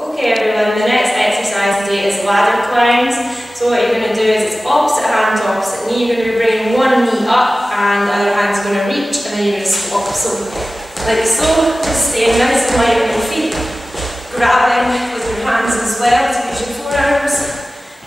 Okay everyone, the next exercise today is ladder climbs. So what you're going to do is it's opposite hand to opposite knee. You're going to be bringing one knee up and the other hand's going to reach and then you're going to swap. So like so, just staying nice and light on your feet. Grabbing with your hands as well to use your forearms.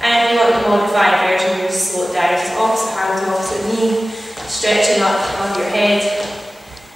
And you want the modified version, you just slow it down. It's opposite hand to opposite knee, stretching up above your head.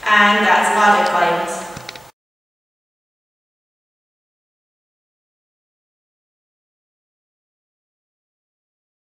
And that's ladder climbs.